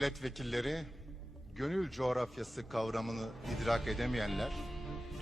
Milletvekilleri, gönül coğrafyası kavramını idrak edemeyenler,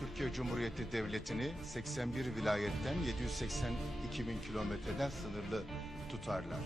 Türkiye Cumhuriyeti Devleti'ni 81 vilayetten 782 bin kilometreden sınırlı tutarlar.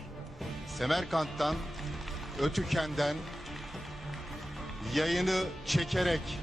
Semerkant'tan, Ötüken'den yayını çekerek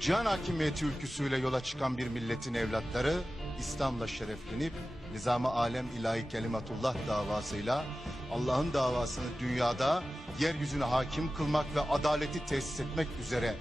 can hakimiyeti ülküsüyle yola çıkan bir milletin evlatları İslam'la şereflenip nizam-ı alem ilahi kelimatullah davasıyla Allah'ın davasını dünyada yeryüzüne hakim kılmak ve adaleti tesis etmek üzere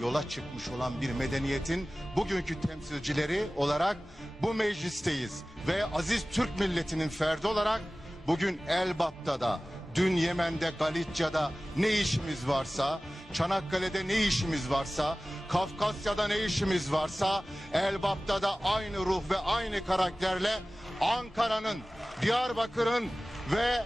yola çıkmış olan bir medeniyetin bugünkü temsilcileri olarak bu meclisteyiz. Ve aziz Türk milletinin ferdi olarak bugün Elbap'ta da dün Yemen'de, Galicia'da ne işimiz varsa, Çanakkale'de ne işimiz varsa, Kafkasya'da ne işimiz varsa, Elbap'ta da aynı ruh ve aynı karakterle Ankara'nın, Diyarbakır'ın ve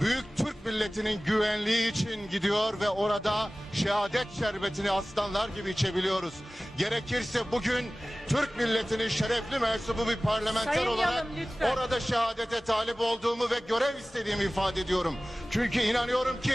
Büyük Türk milletinin güvenliği için gidiyor ve orada şehadet şerbetini aslanlar gibi içebiliyoruz. Gerekirse bugün Türk milletinin şerefli mensubu bir parlamenter Sayın olarak lütfen. orada şehadete talip olduğumu ve görev istediğimi ifade ediyorum. Çünkü inanıyorum ki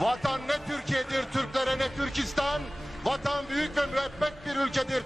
vatan ne Türkiye'dir Türklere ne Türkistan. Vatan büyük ve müebbet bir ülkedir.